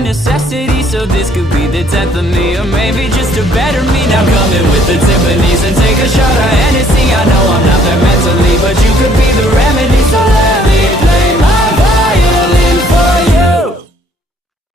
necessity. So this could be the death of me Or maybe just a better me. Now coming with the